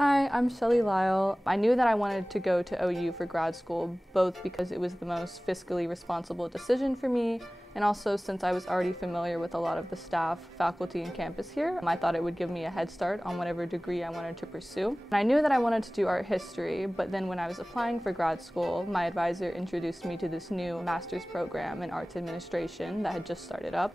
Hi, I'm Shelly Lisle. I knew that I wanted to go to OU for grad school, both because it was the most fiscally responsible decision for me, and also since I was already familiar with a lot of the staff, faculty, and campus here, I thought it would give me a head start on whatever degree I wanted to pursue. And I knew that I wanted to do art history, but then when I was applying for grad school, my advisor introduced me to this new master's program in arts administration that had just started up.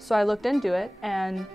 So I looked into it and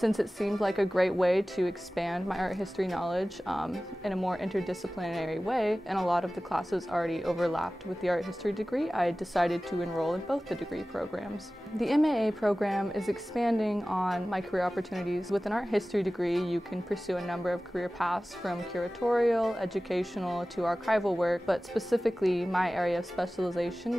since it seemed like a great way to expand my art history knowledge um, in a more interdisciplinary way, and a lot of the classes already overlapped with the art history degree, I decided to enroll in both the degree programs. The MAA program is expanding on my career opportunities. With an art history degree, you can pursue a number of career paths from curatorial, educational, to archival work, but specifically my area of specialization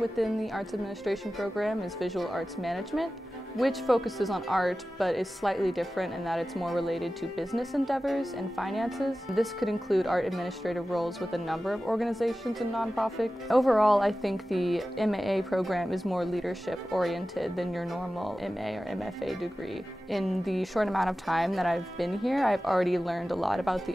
within the arts administration program is visual arts management, which focuses on art but is slightly different in that it's more related to business endeavors and finances. This could include art administrative roles with a number of organizations and nonprofits. Overall, I think the MAA program is more leadership oriented than your normal MA or MFA degree. In the short amount of time that I've been here, I've already learned a lot about the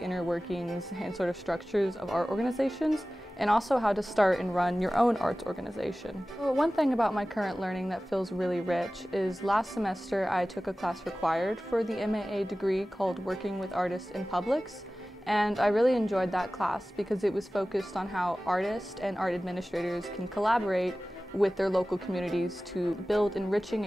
inner workings and sort of structures of art organizations and also how to start and run your own arts organization. Well, one thing about my current learning that feels really rich is last semester I took a class required for the MAA degree called Working with Artists in Publics. And I really enjoyed that class because it was focused on how artists and art administrators can collaborate with their local communities to build enriching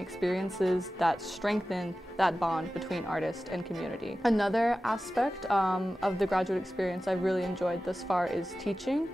experiences that strengthen that bond between artist and community. Another aspect um, of the graduate experience I've really enjoyed thus far is teaching.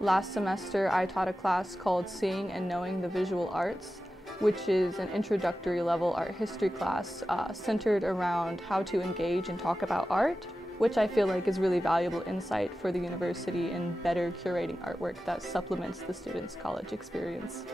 Last semester, I taught a class called Seeing and Knowing the Visual Arts, which is an introductory level art history class uh, centered around how to engage and talk about art, which I feel like is really valuable insight for the university in better curating artwork that supplements the students' college experience.